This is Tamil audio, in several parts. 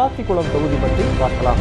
விளாத்திக்குளம் தொகுதி பற்றி பார்க்கலாம்.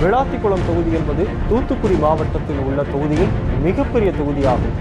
விளாத்திக்குளம் தொகுதி என்பது தூத்துக்குடி மாவட்டத்தில் உள்ள தொகுதியில் மிகப்பெரிய தொகுதியாகும்.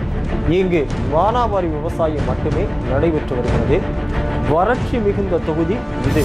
இங்கு வானாவாரி விவசாயம் மட்டுமே நடைபெற்று வருகிறது. வறட்சி மிகுந்த தொகுதி இது.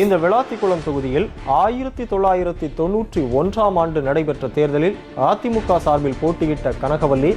இந்த விளாத்திக்குளம் தொகுதியில் ஆயிரத்தி தொள்ளாயிரத்தி தொண்ணூற்றி ஒன்றாம் ஆண்டு நடைபெற்ற தேர்தலில் அதிமுக சார்பில் போட்டியிட்ட கனகவல்லி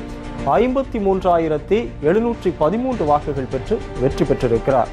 ஐம்பத்தி மூன்றாயிரத்தி எழுநூற்றி பதிமூன்று வாக்குகள் பெற்று வெற்றி பெற்றிருக்கிறார்.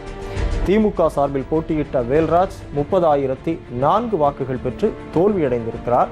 திமுக சார்பில் போட்டியிட்ட வேல்ராஜ் முப்பதாயிரத்தி நான்கு வாக்குகள் பெற்று தோல்வியடைந்திருக்கிறார்.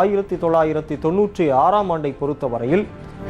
ஆயிரத்தி தொள்ளாயிரத்தி தொண்ணூற்றி ஆறாம் ஆண்டை பொறுத்தவரையில்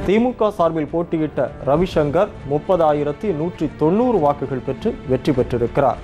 திமுக சார்பில் போட்டியிட்ட ரவிசங்கர் முப்பதாயிரத்தி நூற்றி தொண்ணூறு வாக்குகள் பெற்று வெற்றி பெற்றிருக்கிறார்.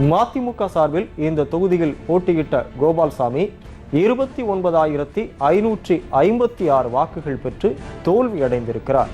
மதிமுக சார்பில் இந்த தொகுதியில் போட்டியிட்ட கோபால்சாமி இருபத்தி ஒன்பதாயிரத்தி ஐநூற்றி ஐம்பத்தி ஆறு வாக்குகள் பெற்று தோல்வியடைந்திருக்கிறார்.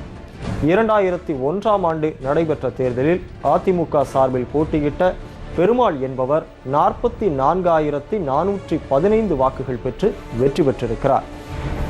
இரண்டாயிரத்தி ஒன்றாம் ஆண்டு நடைபெற்ற தேர்தலில் அதிமுக சார்பில் போட்டியிட்ட பெருமாள் என்பவர் நாற்பத்தி நான்காயிரத்தி நானூற்றி பதினைந்து வாக்குகள் பெற்று வெற்றி பெற்றிருக்கிறார்.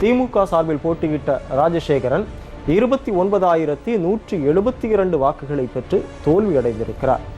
திமுக சார்பில் போட்டியிட்ட ராஜசேகரன் இருபத்தி ஒன்பதாயிரத்தி நூற்றி எழுபத்தி இரண்டு வாக்குகளை பெற்று தோல்வியடைந்திருக்கிறார்.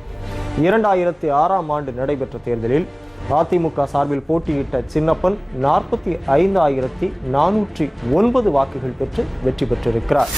இரண்டாயிரத்தி ஆறாம் ஆண்டு நடைபெற்ற தேர்தலில் அதிமுக சார்பில் போட்டியிட்ட சின்னப்பன் நாற்பத்தி ஐந்தாயிரத்தி நானூற்றி ஒன்பது வாக்குகள் பெற்று வெற்றி பெற்றிருக்கிறார்.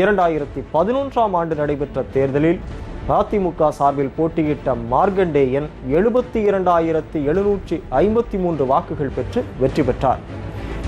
இரண்டாயிரத்தி பதினொன்றாம் ஆண்டு நடைபெற்ற தேர்தலில் அதிமுக சார்பில் போட்டியிட்ட மார்கண்டேயன் எழுபத்தி இரண்டாயிரத்தி எழுநூற்றி ஐம்பத்தி மூன்று வாக்குகள் பெற்று வெற்றி பெற்றார்.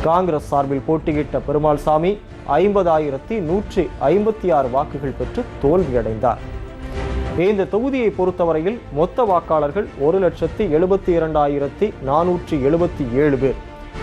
காங்கிரஸ் சார்பில் போட்டியிட்ட பெருமாள்சாமி ஐம்பதாயிரத்தி நூற்றி ஐம்பத்தி ஆறு வாக்குகள் பெற்று தோல்வியடைந்தார். இந்த தொகுதியை பொறுத்தவரையில் மொத்த வாக்காளர்கள் ஒரு லட்சத்தி எழுபத்தி இரண்டாயிரத்தி நானூற்றி எழுபத்தி ஏழு பேர்.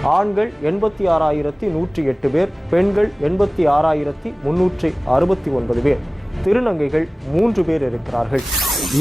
ஆண்கள் எண்பத்தி ஆறாயிரத்தி நூற்றி எட்டு பேர். பெண்கள் எண்பத்தி ஆறாயிரத்தி முன்னூற்றி அறுபத்தி ஒன்பது பேர். திருநங்கைகள் மூன்று பேர் இருக்கிறார்கள்.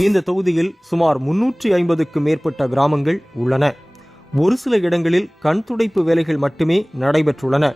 இந்த தொகுதியில் சுமார் முன்னூற்றி ஐம்பதுக்கு மேற்பட்ட கிராமங்கள் உள்ளன. ஒரு சில இடங்களில் கண் துடைப்பு வேலைகள் மட்டுமே நடைபெற்றுள்ளன.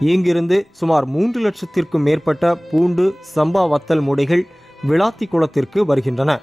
இங்கிருந்து சுமார் மூன்று லட்சத்திற்கும் மேற்பட்ட பூண்டு சம்பா வத்தல் மூடைகள் விளாத்தி குளத்திற்கு வருகின்றன.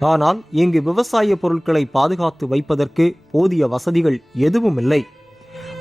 ஆனால் இங்கு விவசாய பொருட்களை பாதுகாத்து வைப்பதற்கு போதிய வசதிகள் எதுவும் இல்லை.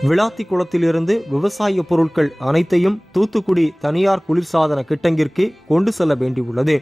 விளாத்தி குளத்திலிருந்து விவசாய பொருட்கள் அனைத்தையும் தூத்துக்குடி தனியார் குளிர்சாதன கிட்டங்கிற்கு கொண்டு செல்ல வேண்டியுள்ளது.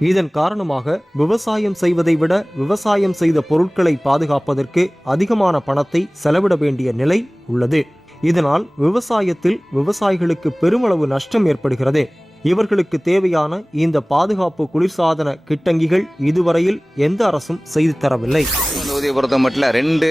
இதன் காரணமாக விவசாயம் செய்வதை விட விவசாயம் செய்த பொருட்களை பாதுகாப்பதற்கு அதிகமான பணத்தை செலவிட வேண்டிய நிலை உள்ளது. இதனால் விவசாயத்தில் விவசாயிகளுக்கு பெருமளவு நஷ்டம் ஏற்படுகிறது. இவர்களுக்கு தேவையான இந்த பாதுகாப்பு குளிர்சாதன கிட்டங்கிகள் இதுவரையில் எந்த அரசும் செய்து தரவில்லை. தொகுதியை பொறுத்த மட்டும் ரெண்டு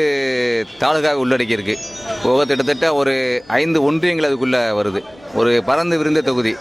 தாலுகாவை உள்ளடக்கி இருக்கு போக கிட்டத்தட்ட ஒரு ஐந்து ஒன்றியங்கள் அதுக்குள்ளே வருது. ஒரு பறந்து விரிந்த தொகுதி.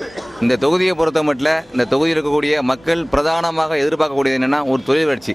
இந்த தொகுதியை பொறுத்த மட்டும் இந்த தொகுதியில் இருக்கக்கூடிய மக்கள் பிரதானமாக எதிர்பார்க்கக்கூடியது என்னென்னா ஒரு தொழில் வளர்ச்சி.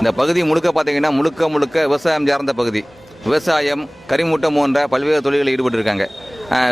இந்த பகுதி முழுக்க பார்த்தீங்கன்னா முழுக்க முழுக்க விவசாயம் சார்ந்த பகுதி. விவசாயம் கரிமூட்டம் போன்ற பல்வேறு தொழில்களில் ஈடுபட்டிருக்காங்க.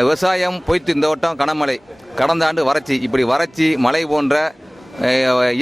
விவசாயம் பொய்த்து இந்த வட்டம் கனமழை. கடந்த ஆண்டு வறட்சி இப்படி வறட்சி மழை போன்ற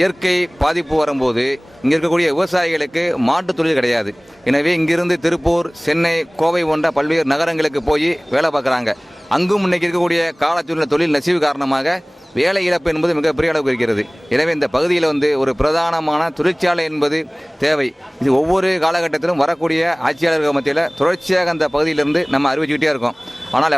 இயற்கை பாதிப்பு வரும்போது இங்கே இருக்கக்கூடிய விவசாயிகளுக்கு மாட்டுத் தொழில் கிடையாது. எனவே இங்கிருந்து திருப்பூர் சென்னை கோவை போன்ற பல்வேறு நகரங்களுக்கு போய் வேலை பார்க்குறாங்க. அங்கும் இன்னைக்கு இருக்கக்கூடிய காலச்சூழ்நிலை தொழில் நசிவு காரணமாக வேலை இழப்பு என்பது மிகப்பெரிய அளவுக்கு இருக்கிறது. எனவே இந்த பகுதியில் வந்து ஒரு பிரதானமான தொழிற்சாலை என்பது தேவை. இது ஒவ்வொரு காலகட்டத்திலும் வரக்கூடிய ஆட்சியாளர்கள் மத்தியில் தொடர்ச்சியாக அந்த பகுதியிலிருந்து நம்ம அறிவிச்சுக்கிட்டே இருக்கோம். ஆனால்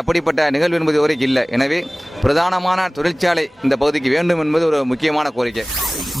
அப்படிப்பட்ட நிகழ்வு என்பது வரைக்கும் இல்லை. எனவே பிரதானமான தொழிற்சாலை இந்த பகுதிக்கு வேண்டும் என்பது ஒரு முக்கியமான கோரிக்கை.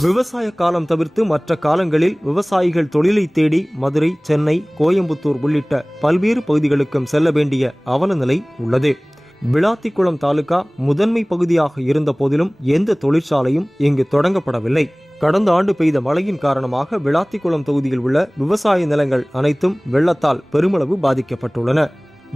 விவசாய காலம் தவிர்த்து மற்ற காலங்களில் விவசாயிகள் தொழிலை தேடி மதுரை சென்னை கோயம்புத்தூர் உள்ளிட்ட பல்வேறு பகுதிகளுக்கும் செல்ல வேண்டிய அவலநிலை உள்ளது. விளாத்திக்குளம் தாலுகா முதன்மை பகுதியாக இருந்த போதிலும் எந்த தொழிற்சாலையும் இங்கு தொடங்கப்படவில்லை. கடந்த ஆண்டு பெய்த மழையின் காரணமாக விளாத்திக்குளம் தொகுதியில் உள்ள விவசாய நிலங்கள் அனைத்தும் வெள்ளத்தால் பெருமளவு பாதிக்கப்பட்டுள்ளன.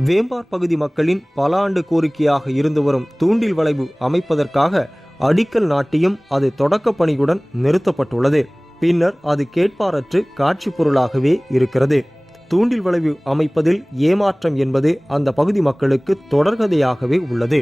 வேம்பார் பகுதி மக்களின் பல ஆண்டு கோரிக்கையாக இருந்து வரும் தூண்டில் வளைவு அமைப்பதற்காக அடிக்கல் நாட்டியும் அது தொடக்க பணியுடன் நிறுத்தப்பட்டுள்ளது. பின்னர் அது கேட்பாரற்று காட்சி பொருளாகவே இருக்கிறது. தூண்டில் வளைவு அமைப்பதில் ஏமாற்றம் என்பது அந்த பகுதி மக்களுக்கு தொடர்கதையாகவே உள்ளது.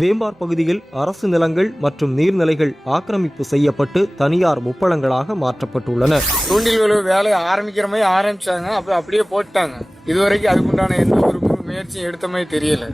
வேம்பார் பகுதியில் அரசு நிலங்கள் மற்றும் நீர்நிலைகள் ஆக்கிரமிப்பு செய்யப்பட்டு தனியார் முப்பளங்களாக மாற்றப்பட்டுள்ளன. தூண்டில் விளைவு வேலையை ஆரம்பிக்கிற மாதிரி ஆரம்பிச்சாங்க. அப்ப அப்படியே போட்டாங்க. இதுவரைக்கும் அதுக்குண்டான எந்த ஒரு முயற்சியும் எடுத்த மாதிரி தெரியல.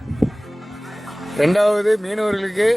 ரெண்டாவது மீனவர்களுக்கு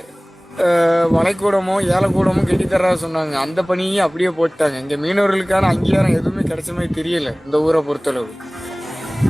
அஹ், வளைக்கூடமும் ஏலக்கூடமும் கட்டித்தரதா சொன்னாங்க. அந்த பணியும் அப்படியே போட்டாங்க இங்கே மீனவர்களுக்கான அங்கீகாரம் எதுவுமே கிடைச்ச மாதிரி தெரியல இந்த ஊரை பொறுத்தளவு.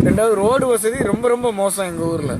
ரெண்டாவது ரோடு வசதி ரொம்ப ரொம்ப மோசம் எங்கள் ஊரில்.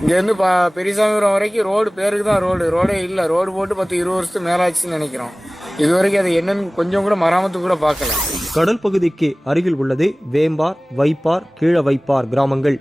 இங்கேருந்து ப பெரியசாமிபுரம் வரைக்கும் ரோடு பேருக்கு தான் ரோடு. ரோடே இல்லை. ரோடு போட்டு பத்து இருபது வருஷத்துக்கு மேலாச்சுன்னு நினைக்கிறோம். இது வரைக்கும் அது என்னன்னு கொஞ்சம் கூட மராமத்து கூட பார்க்கல. கடல் பகுதிக்கு அருகில் உள்ளது வேம்பார் வைப்பார் கீழ வைப்பார் கிராமங்கள்.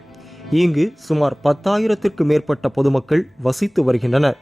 இங்கு சுமார் பத்தாயிரத்திற்கு மேற்பட்ட பொதுமக்கள் வசித்து வருகின்றனர்.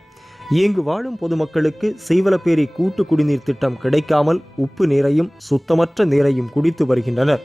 இங்கு வாழும் பொதுமக்களுக்கு சீவலப்பேரி கூட்டு குடிநீர் திட்டம் கிடைக்காமல் உப்பு நீரையும் சுத்தமற்ற நீரையும் குடித்து வருகின்றனர்.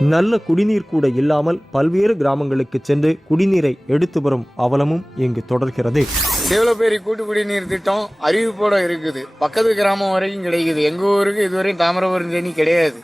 நல்ல குடிநீர் கூட இல்லாமல் பல்வேறு கிராமங்களுக்கு சென்று குடிநீரை எடுத்து வரும் அவலமும் இங்கு தொடர்கிறது. சேவலப்பேரி கூட்டு குடிநீர் திட்டம் அறிவிப்போட இருக்குது. பக்கத்து கிராமம் வரைக்கும் கிடைக்குது. எங்க ஊருக்கு இதுவரையும் தாமிரபரணி தண்ணி கிடையாது.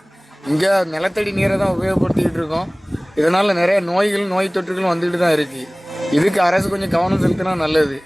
இங்க நிலத்தடி நீரை தான் உபயோகப்படுத்திக்கிட்டு இருக்கோம். இதனால நிறைய நோய்கள் நோய் தொற்றுகளும் வந்துட்டு தான் இருக்கு. இதுக்கு அரசு கொஞ்சம் கவனம் செலுத்தினா நல்லது.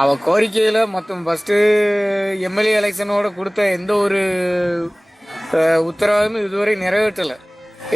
அவ கோரிக்கையில் மொத்தம் ஃபஸ்ட்டு எம்எல்ஏ எலெக்ஷனோட கொடுத்த எந்த ஒரு உத்தரவாதமும் இதுவரை நிறைவேற்றலை.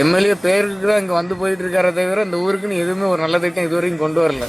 எம்எல்ஏ பேருக்கு தான் இங்கே வந்து போயிட்டு இருக்காரே தவிர இந்த ஊருக்குன்னு எதுவுமே ஒரு நல்ல திட்டம் இதுவரைக்கும் கொண்டு வரல.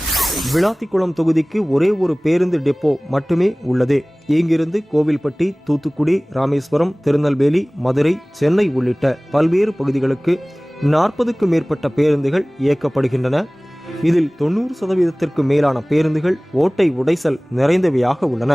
விளாத்திக்குளம் தொகுதிக்கு ஒரே ஒரு பேருந்து டெப்போ மட்டுமே உள்ளது. இங்கிருந்து கோவில்பட்டி தூத்துக்குடி ராமேஸ்வரம் திருநெல்வேலி மதுரை சென்னை உள்ளிட்ட பல்வேறு பகுதிகளுக்கு நாற்பதுக்கு மேற்பட்ட பேருந்துகள் இயக்கப்படுகின்றன. இதில் தொண்ணூறு சதவீதத்திற்கு மேலான பேருந்துகள் ஓட்டை உடைசல் நிறைந்தவையாக உள்ளன.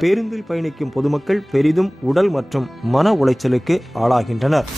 பேருந்தில் பயணிக்கும் பொதுமக்கள் பெரிதும் உடல் மற்றும் மன உளைச்சலுக்கு ஆளாகின்றனர்.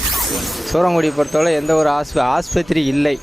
சூரங்குடி பொறுத்தவரை எந்த ஒரு ஆஸ்ப ஆஸ்பத்திரி இல்லை.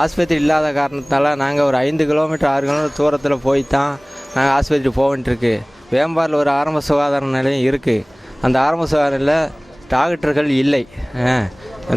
ஆஸ்பத்திரி இல்லாத காரணத்தால் நாங்கள் ஒரு ஐந்து கிலோமீட்டர் ஆறு கிலோமீட்டர் தூரத்தில் போய் தான் நாங்கள் ஆஸ்பத்திரி போக வேண்டியிருக்கு வேம்பாரில் ஒரு ஆரம்ப சுகாதார நிலையம் இருக்குது அந்த ஆரம்ப சுகாதார நிலையில் டாக்டர்கள் இல்லை.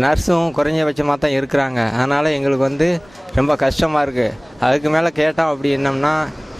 நர்ஸும் குறைஞ்சபட்சமாக தான் இருக்கிறாங்க. அதனால் எங்களுக்கு வந்து ரொம்ப கஷ்டமாக இருக்குது அதுக்கு மேலே கேட்டோம் அப்படி என்னம்னா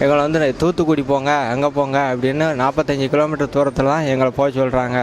எங்களை வந்து தூத்துக்குடி போங்க அங்கே போங்க அப்படின்னு நாற்பத்தஞ்சு கிலோமீட்டர் தூரத்தில் தான் எங்களை போக சொல்கிறாங்க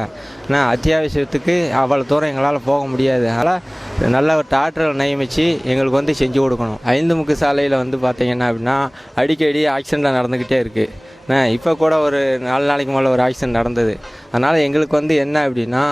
ஆனால் அத்தியாவசியத்துக்கு அவ்வளோ தூரம் எங்களால் போக முடியாது. அதனால் நல்ல ஒரு டாக்டரை நியமித்து எங்களுக்கு வந்து செஞ்சு கொடுக்கணும். ஐந்து முக்கு சாலையில் வந்து பார்த்தீங்கன்னா அப்படின்னா அடிக்கடி ஆக்சிடெண்ட்டாக நடந்துக்கிட்டே இருக்குது இப்போ கூட ஒரு நாலு நாளைக்கு மேலே ஒரு ஆக்சிடென்ட் நடந்தது. அதனால் எங்களுக்கு வந்து என்ன அப்படின்னா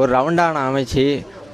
ஒரு ரவுண்டான அமைச்சு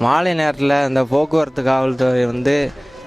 மாலை நேரத்தில் இந்த போக்குவரத்து காவல்துறை வந்து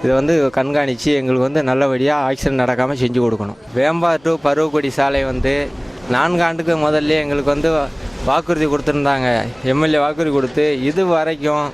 இதை வந்து கண்காணித்து எங்களுக்கு வந்து நல்லபடியாக ஆக்சிடென்ட் நடக்காமல் செஞ்சு கொடுக்கணும். வேம்பார் டு பருவக்குடி சாலை வந்து நான்காண்டுக்கு முதல்ல எங்களுக்கு வந்து வாக்குறுதி கொடுத்துருந்தாங்க. எம்எல்ஏ வாக்குறுதி கொடுத்து இது வரைக்கும்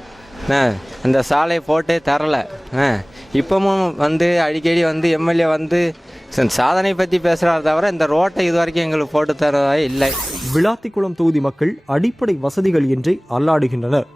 அந்த சாலை போட்டே தரலை. ஆ, இப்பவும் வந்து அடிக்கடி வந்து எம்எல்ஏ வந்து சாதனை பற்றி பேசுகிறார தவிர இந்த ரோட்டை இது வரைக்கும் எங்களுக்கு போட்டு தரதா இல்லை. விளாத்திக்குளம் தொகுதி மக்கள் அடிப்படை வசதிகள் இன்றி அல்லாடுகின்றனர்.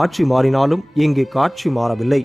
ஆட்சி மாறினாலும் இங்கு காட்சி மாறவில்லை.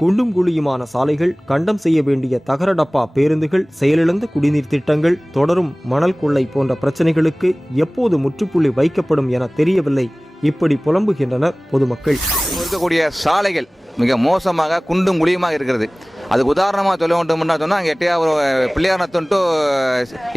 குண்டும் குழியுமான சாலைகள் கண்டம் செய்ய வேண்டிய தகரடப்பா பேருந்துகள் செயலிழந்த குடிநீர் திட்டங்கள் தொடரும் மணல் கொள்ளை போன்ற பிரச்சனைகளுக்கு எப்போது முற்றுப்புள்ளி வைக்கப்படும் என தெரியவில்லை. இப்படி புலம்புகின்றனர் பொதுமக்கள். இருக்கக்கூடிய சாலைகள் மிக மோசமாக குண்டும் குழியுமாக இருக்கிறது. அதுக்கு உதாரணமாக சொல்ல வேண்டும்னா சொன்னால் அங்கே எட்டையா ஒரு பிள்ளையாரத்துன்ட்டு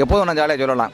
எப்போதும் நான் ஜாலியாக சொல்லலாம்.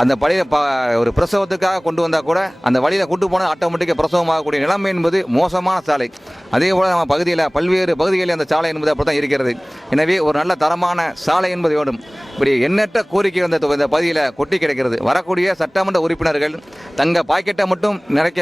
அந்த பழைய ப ஒரு பிரசவத்துக்காக கொண்டு வந்தால் கூட அந்த வழியில் கொண்டு போனால் ஆட்டோமேட்டிக்காக பிரசவமாகக்கூடிய நிலைமை என்பது மோசமான சாலை. அதே போல் நம்ம பகுதியில் பல்வேறு பகுதிகளில் அந்த சாலை என்பது அப்படி தான் இருக்கிறது. எனவே ஒரு நல்ல தரமான சாலை என்பது வேண்டும். இப்படி எண்ணற்ற கோரிக்கை இந்த பகுதியில் கொட்டி கிடக்கிறது. வரக்கூடிய சட்டமன்ற உறுப்பினர்கள் தங்க பாக்கெட்டை மட்டும் நிறைக்க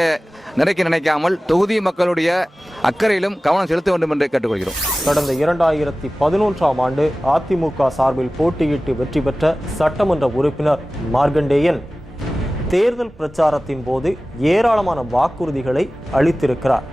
நினைக்க நினைக்காமல் தொகுதி மக்களுடைய அக்கறையிலும் கவனம் செலுத்த வேண்டும் என்று கேட்டுக்கொள்கிறோம். கடந்த இரண்டாயிரத்தி பதினொன்றாம் ஆண்டு அதிமுக சார்பில் போட்டியிட்டு வெற்றி பெற்ற சட்டமன்ற உறுப்பினர் மார்கண்டேயன் தேர்தல் பிரச்சாரத்தின் போது ஏராளமான வாக்குறுதிகளை அளித்திருக்கிறார்.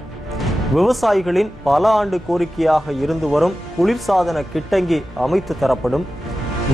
விவசாயிகளின் பல ஆண்டு கோரிக்கையாக இருந்து வரும் குளிர்சாதன கிட்டங்கி அமைத்து தரப்படும்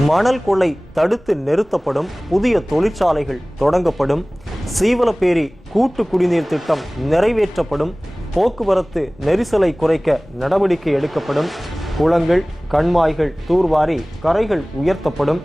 மணல் கொள்ளை தடுத்து நிறுத்தப்படும் புதிய தொழிற்சாலைகள் தொடங்கப்படும் சீவலப்பேரி கூட்டு குடிநீர் திட்டம் நிறைவேற்றப்படும் போக்குவரத்து நெரிசலை குறைக்க நடவடிக்கை எடுக்கப்படும் குளங்கள் கண்மாய்கள் தூர்வாரி கரைகள் உயர்த்தப்படும்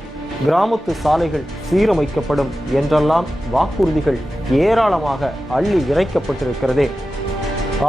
கிராமத்து சாலைகள் சீரமைக்கப்படும் என்றெல்லாம் வாக்குறுதிகள் ஏராளமாக அள்ளி இறைக்கப்பட்டிருக்கிறதே.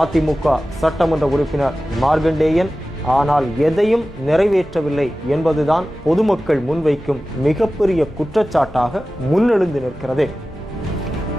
அதிமுக சட்டமன்ற உறுப்பினர் மார்கண்டேயன் ஆனால் எதையும் நிறைவேற்றவில்லை என்பதுதான் பொதுமக்கள் முன்வைக்கும் மிகப்பெரிய குற்றச்சாட்டாக முன்னெழுந்து நிற்கிறது.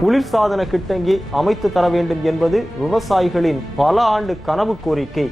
குளிர்சாதன கிட்டங்கி அமைத்து தர வேண்டும் என்பது விவசாயிகளின் பல ஆண்டு கனவு கோரிக்கை.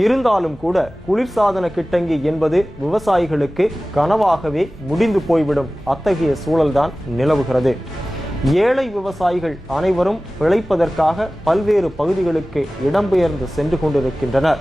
இருந்தாலும் கூட குளிர்சாதன கிட்டங்கி என்பது விவசாயிகளுக்கு கனவாகவே முடிந்து போய்விடும் அத்தகைய சூழல்தான் நிலவுகிறது. ஏழை விவசாயிகள் அனைவரும் பிழைப்பதற்காக பல்வேறு பகுதிகளுக்கு இடம்பெயர்ந்து சென்று கொண்டிருக்கின்றனர்.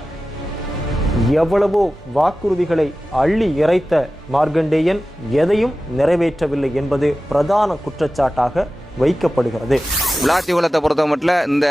எவ்வளவோ வாக்குறுதிகளை அள்ளி இறைத்த மார்க்கண்டேயன் எதையும் நிறைவேற்றவில்லை என்பது பிரதான குற்றச்சாட்டாக வைக்கப்படுகிறது. விளாத்திக்குளத்தை பொறுத்த மட்டும் இந்த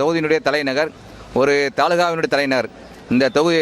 தொகுதியினுடைய தலைநகர் ஒரு தாலுகாவினுடைய தலைநகர். இந்த தொகுதி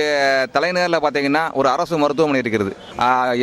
தலைநகரில் பார்த்தீங்கன்னா ஒரு அரசு மருத்துவமனை இருக்கிறது.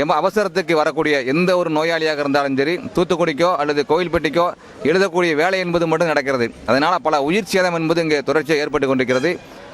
எம அவசரத்துக்கு வரக்கூடிய எந்த ஒரு நோயாளியாக இருந்தாலும் சரி தூத்துக்குடிக்கோ அல்லது கோயில்பட்டிக்கோ எழுதக்கூடிய வேலை என்பது மட்டும் நடக்கிறது. அதனால் பல உயிர் சேதம் என்பது இங்கே தொடர்ச்சியாக ஏற்பட்டு கொண்டிருக்கிறது.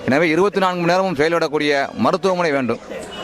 எனவே இருபத்தி நான்கு மணி நேரமும் செயல்படக்கூடிய மருத்துவமனை வேண்டும்.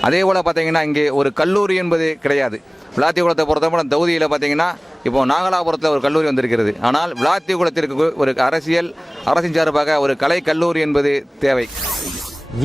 அதே போல் பார்த்தீங்கன்னா இங்கே ஒரு கல்லூரி என்பது கிடையாது. விளாத்திக்குளத்தை பொறுத்தவரை தொகுதியில் பார்த்தீங்கன்னா இப்போ நாகலாபுரத்தில் ஒரு கல்லூரி வந்திருக்கிறது. ஆனால் விளாத்திக்குளத்திற்கு ஒரு அரசியல் அரசின் சார்பாக ஒரு கலை கல்லூரி என்பது தேவை.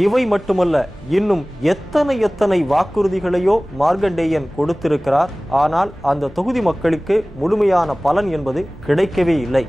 இவை மட்டுமல்ல இன்னும் எத்தனை எத்தனை வாக்குறுதிகளையோ மார்கண்டேயன் கொடுத்திருக்கிறார். ஆனால் அந்த தொகுதி மக்களுக்கு முழுமையான பலன் என்பது கிடைக்கவே இல்லை.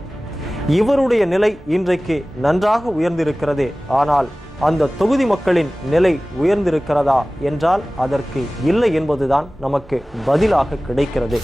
இவருடைய நிலை இன்றைக்கு நன்றாக உயர்ந்திருக்கிறது. ஆனால் அந்த தொகுதி மக்களின் நிலை உயர்ந்திருக்கிறதா என்றால் அதற்கு இல்லை என்பதுதான் நமக்கு பதிலாக கிடைக்கிறது.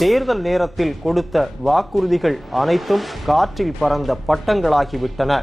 தேர்தல் நேரத்தில் கொடுத்த வாக்குறுதிகள் அனைத்தும் காற்றில் பறந்த பட்டங்களாகிவிட்டன.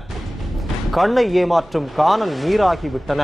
கண்ணை ஏமாற்றும் காணல் நீராகிவிட்டன.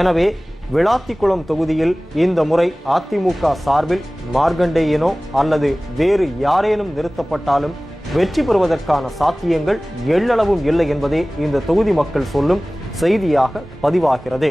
எனவே விளாத்திக்குளம் தொகுதியில் இந்த முறை அதிமுக சார்பில் மார்கண்டேயனோ அல்லது வேறு யாரேனும் நிறுத்தப்பட்டாலும் வெற்றி பெறுவதற்கான சாத்தியங்கள் எள்ளளவும் இல்லை என்பதே இந்த தொகுதி மக்கள் சொல்லும் செய்தியாக பதிவாகிறது.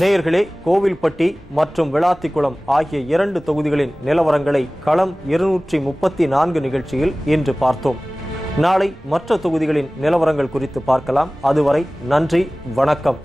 நேயர்களே கோவில்பட்டி மற்றும் விளாத்திக்குளம் ஆகிய இரண்டு தொகுதிகளின் நிலவரங்களை களம் இருநூற்றி முப்பத்தி நான்கு நிகழ்ச்சியில் இன்று பார்த்தோம். நாளை மற்ற தொகுதிகளின் நிலவரங்கள் குறித்து பார்க்கலாம். அதுவரை நன்றி வணக்கம்.